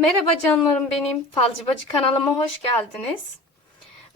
Merhaba canlarım benim. Falcı Bacı kanalıma hoş geldiniz.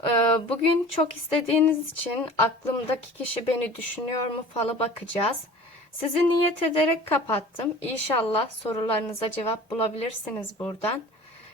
Ee, Bugün çok istediğiniz için aklımdaki kişi beni düşünüyor mu falı bakacağız. Sizi niyet ederek kapattım. İnşallah sorularınıza cevap bulabilirsiniz buradan.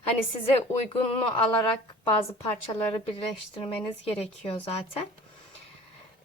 Hani size uygununu alarak bazı parçaları birleştirmeniz gerekiyor zaten.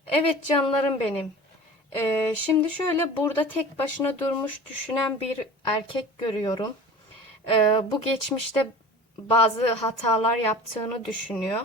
Evet canlarım benim. Ee, şimdi şöyle burada tek başına durmuş düşünen bir erkek görüyorum. Ee, bu geçmişte bazı hatalar yaptığını düşünüyor.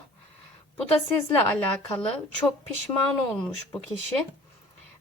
Bu da sizle alakalı. Çok pişman olmuş bu kişi.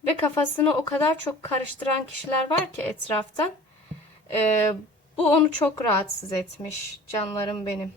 Ve kafasını o kadar çok karıştıran kişiler var ki etraftan. Ee, bu onu çok rahatsız etmiş canlarım benim.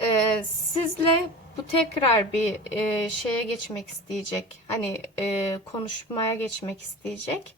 Ee, sizle bu tekrar bir e, şeye geçmek isteyecek. Hani e, konuşmaya geçmek isteyecek.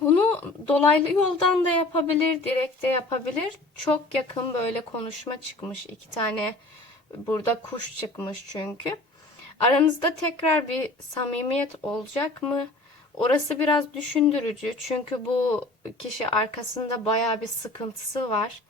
Bunu dolaylı yoldan da yapabilir, direkt de yapabilir. Çok yakın böyle konuşma çıkmış. iki tane burada kuş çıkmış çünkü. Aranızda tekrar bir samimiyet olacak mı? Orası biraz düşündürücü. Çünkü bu kişi arkasında baya bir sıkıntısı var.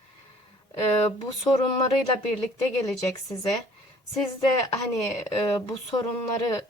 Ee, bu sorunlarıyla birlikte gelecek size. Siz de hani e, bu sorunları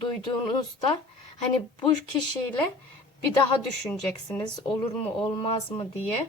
duyduğunuzda hani bu kişiyle bir daha düşüneceksiniz. Olur mu olmaz mı diye.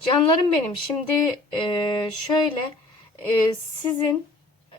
Canlarım benim şimdi e, şöyle e, sizin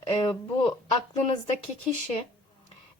e, bu aklınızdaki kişi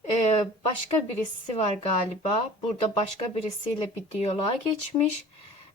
e, başka birisi var galiba. Burada başka birisiyle bir diyaloğa geçmiş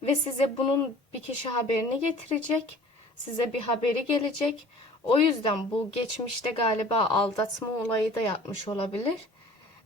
ve size bunun bir kişi haberini getirecek. Size bir haberi gelecek. O yüzden bu geçmişte galiba aldatma olayı da yapmış olabilir.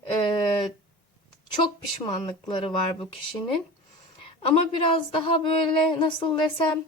Ee, çok pişmanlıkları var bu kişinin. Ama biraz daha böyle nasıl desem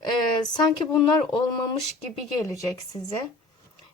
e, sanki bunlar olmamış gibi gelecek size.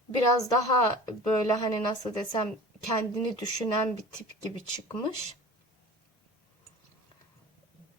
Biraz daha böyle hani nasıl desem kendini düşünen bir tip gibi çıkmış.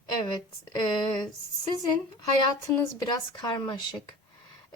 Evet, e, sizin hayatınız biraz karmaşık.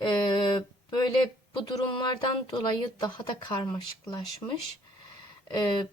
E, böyle bu durumlardan dolayı daha da karmaşıklaşmış. E,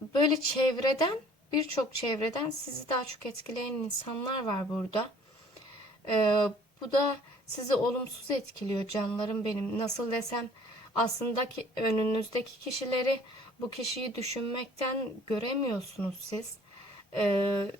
böyle çevreden, birçok çevreden sizi daha çok etkileyen insanlar var burada. E, bu da sizi olumsuz etkiliyor canlarım benim. Nasıl desem aslında ki önünüzdeki kişileri bu kişiyi düşünmekten göremiyorsunuz siz. E,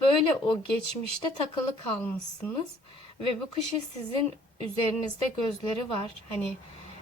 böyle o geçmişte takılı kalmışsınız ve bu kişi sizin üzerinizde gözleri var. Hani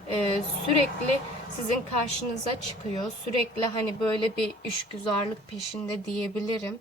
e, sürekli sizin karşınıza çıkıyor. Sürekli hani böyle bir işgüzarlık peşinde diyebilirim.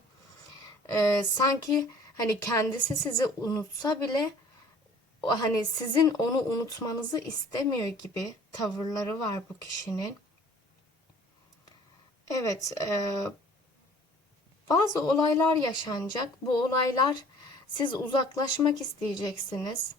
E, sanki hani kendisi sizi unutsa bile hani sizin onu unutmanızı istemiyor gibi tavırları var bu kişinin. Evet, e, bazı olaylar yaşanacak. Bu olaylar siz uzaklaşmak isteyeceksiniz.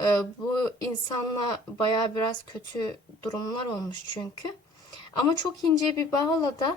Ee, bu insanla baya biraz kötü durumlar olmuş çünkü. Ama çok ince bir bağla da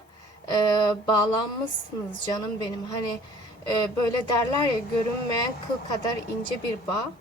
e, bağlanmışsınız canım benim. Hani e, böyle derler ya görünmeyen kıl kadar ince bir bağ.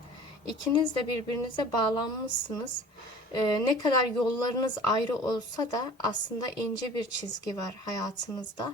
İkiniz de birbirinize bağlanmışsınız. E, ne kadar yollarınız ayrı olsa da aslında ince bir çizgi var hayatınızda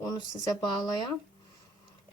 onu size bağlayan.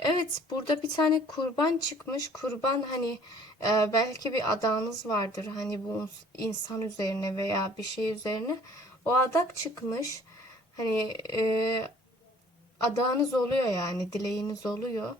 Evet burada bir tane kurban çıkmış. Kurban hani e, belki bir adağınız vardır. Hani bu insan üzerine veya bir şey üzerine. O adak çıkmış. Hani e, adağınız oluyor yani. Dileğiniz oluyor.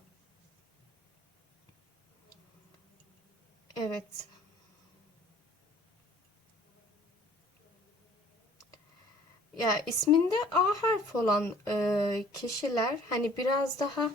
Evet. Ya isminde A harf olan e, kişiler hani biraz daha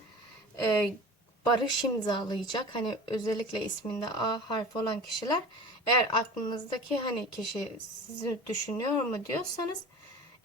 e, barış imzalayacak. Hani özellikle isminde A harfi olan kişiler eğer aklınızdaki hani kişi sizi düşünüyor mu diyorsanız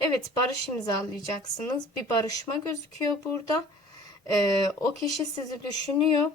evet barış imzalayacaksınız. Bir barışma gözüküyor burada. E, o kişi sizi düşünüyor.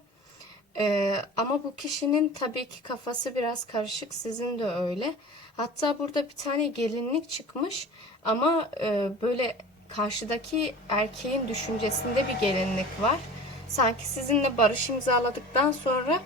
E, ama bu kişinin tabii ki kafası biraz karışık. Sizin de öyle. Hatta burada bir tane gelinlik çıkmış ama e, böyle karşıdaki erkeğin düşüncesinde bir gelinlik var. Sanki sizinle barış imzaladıktan sonra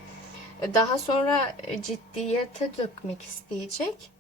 e, daha sonra e, ciddiyete dökmek isteyecek.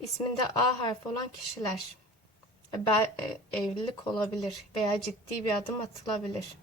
İsminde A harfi olan kişiler. E, evlilik olabilir veya ciddi bir adım atılabilir.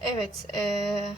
Evet, eee,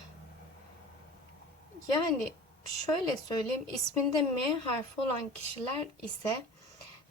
yani şöyle söyleyeyim, isminde M harfi olan kişiler ise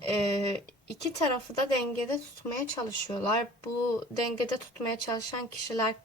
eee, iki tarafı da dengede tutmaya çalışıyorlar. Bu dengede tutmaya çalışan kişiler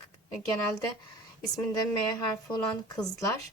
genelde isminde M harfi olan kızlar.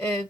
Eee,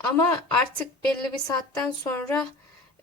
ama artık belli bir saatten sonra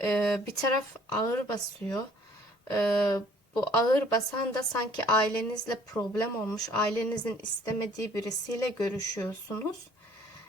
eee, bir taraf ağır basıyor. Eee, bu ağır basan da sanki ailenizle problem olmuş, ailenizin istemediği birisiyle görüşüyorsunuz.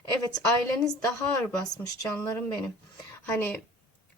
Evet, aileniz daha ağır basmış canlarım benim. Hani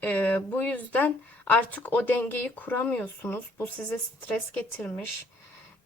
e, bu yüzden artık o dengeyi kuramıyorsunuz. Bu size stres getirmiş.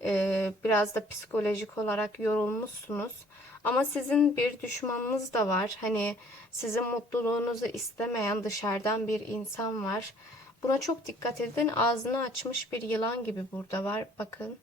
E, biraz da psikolojik olarak yorulmuşsunuz. Ama sizin bir düşmanınız da var. Hani sizin mutluluğunuzu istemeyen dışarıdan bir insan var. Buna çok dikkat edin. Ağzını açmış bir yılan gibi burada var. Bakın.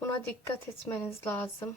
Buna dikkat etmeniz lazım.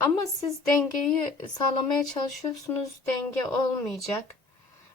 Ama siz dengeyi sağlamaya çalışıyorsunuz. Denge olmayacak.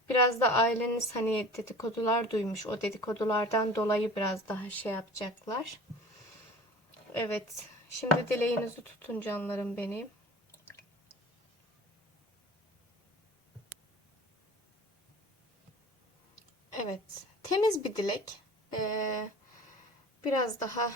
Biraz da aileniz hani dedikodular duymuş. O dedikodulardan dolayı biraz daha şey yapacaklar. Evet. Şimdi dileğinizi tutun canlarım benim. Evet. Temiz bir dilek. Ee, biraz daha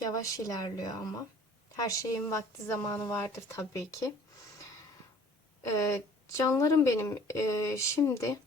yavaş ilerliyor ama. Her şeyin vakti zamanı vardır tabii ki. Ee, canlarım benim. Ee, şimdi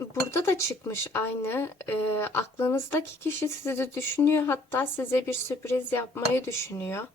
burada da çıkmış aynı. Ee, aklınızdaki kişi sizi düşünüyor. Hatta size bir sürpriz yapmayı düşünüyor.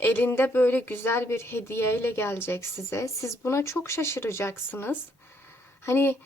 Elinde böyle güzel bir hediyeyle gelecek size. Siz buna çok şaşıracaksınız. Hani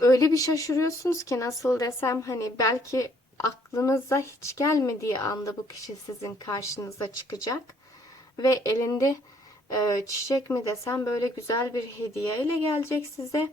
öyle bir şaşırıyorsunuz ki nasıl desem hani belki aklınıza hiç gelmediği anda bu kişi sizin karşınıza çıkacak ve elinde e, çiçek mi desem böyle güzel bir hediyeyle gelecek size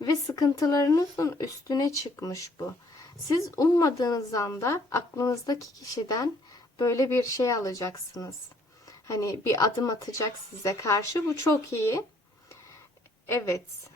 ve sıkıntılarınızın üstüne çıkmış bu. Siz ummadığınız anda aklınızdaki kişiden böyle bir şey alacaksınız. Hani bir adım atacak size karşı. Bu çok iyi. Evet.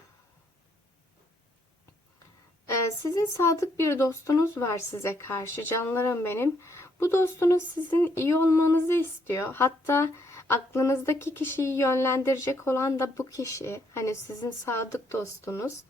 Ee, sizin sadık bir dostunuz var size karşı canlarım benim. Bu dostunuz sizin iyi olmanızı istiyor. Hatta aklınızdaki kişiyi yönlendirecek olan da bu kişi. Hani sizin sadık dostunuz.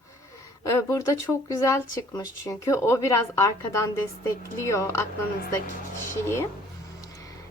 Ee, burada çok güzel çıkmış çünkü o biraz arkadan destekliyor aklınızdaki kişiyi.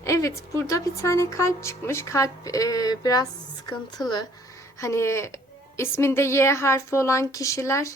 Evet burada bir tane kalp çıkmış. Kalp e, biraz sıkıntılı. Hani isminde Y harfi olan kişiler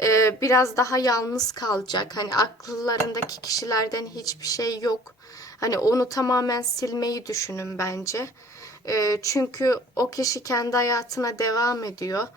e, biraz daha yalnız kalacak. Hani akıllarındaki kişilerden hiçbir şey yok. Hani onu tamamen silmeyi düşünün bence. E, çünkü o kişi kendi hayatına devam ediyor.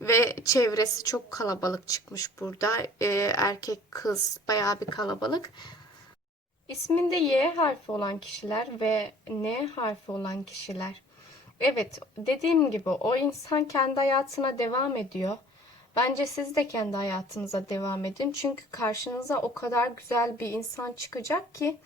Ve çevresi çok kalabalık çıkmış burada. E, erkek kız bayağı bir kalabalık. İsminde Y harfi olan kişiler ve N harfi olan kişiler. Evet, dediğim gibi o insan kendi hayatına devam ediyor. Bence siz de kendi hayatınıza devam edin. Çünkü karşınıza o kadar güzel bir insan çıkacak ki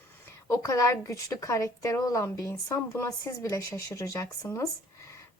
o kadar güçlü karakteri olan bir insan buna siz bile şaşıracaksınız.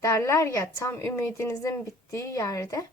Derler ya tam ümidinizin bittiği yerde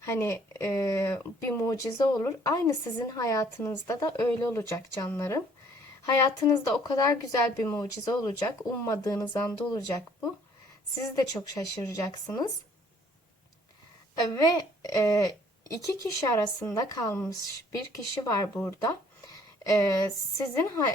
hani e, bir mucize olur. Aynı sizin hayatınızda da öyle olacak canlarım. Hayatınızda o kadar güzel bir mucize olacak. Ummadığınız anda olacak bu. Siz de çok şaşıracaksınız. Ve e, iki kişi arasında kalmış bir kişi var burada. E, sizin ha,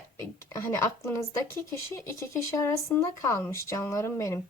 hani aklınızdaki kişi iki kişi arasında kalmış canlarım benim.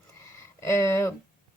E,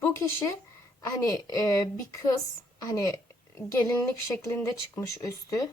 bu kişi hani e, bir kız hani gelinlik şeklinde çıkmış üstü.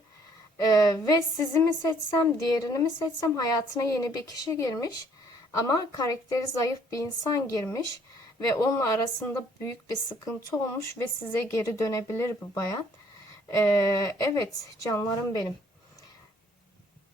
E, ve sizi mi seçsem diğerini mi seçsem hayatına yeni bir kişi girmiş. Ama karakteri zayıf bir insan girmiş ve onunla arasında büyük bir sıkıntı olmuş ve size geri dönebilir bu bayan. Ee, evet canlarım benim.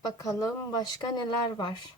Bakalım başka neler var.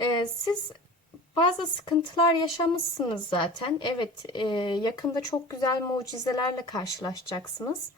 Ee, siz bazı sıkıntılar yaşamışsınız zaten. Evet e, yakında çok güzel mucizelerle karşılaşacaksınız.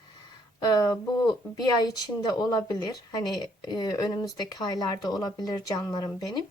Ee, bu bir ay içinde olabilir. Hani e, önümüzdeki aylarda olabilir canlarım benim.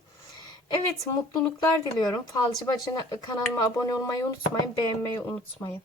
Evet mutluluklar diliyorum. Falcı Bacı kanalıma abone olmayı unutmayın. Beğenmeyi unutmayın.